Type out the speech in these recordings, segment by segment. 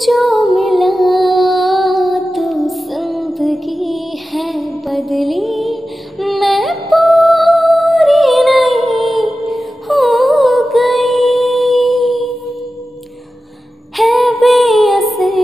जो मिला तो ज़िंदगी है बदली। मैं पूरी नहीं हो गई। है बेअसर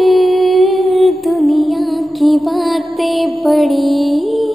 दुनिया की बातें बड़ी।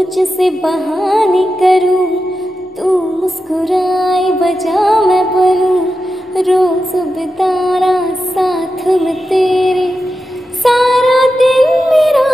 तुझसे बहाने करूँ, तू मुस्कुराए बजा मैं बोलूँ, रोज बिताना साथ में तेरे। सारा दिन मेरा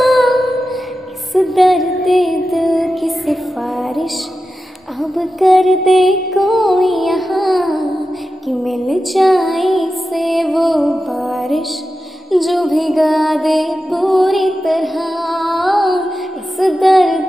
इस दर्द दिल की सिफारिश, अब कर दे कोई यहाँ कि मिल जाए से वो बारिश, जो भिगा दे पूरी तरह।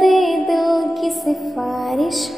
दे दो की सिफारिश।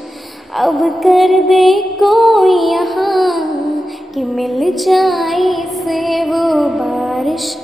अब कर दे कोई यहाँ कि मिल जाए से वो बारिश।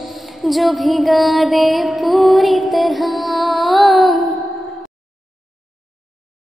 जो भिगा दे पूरी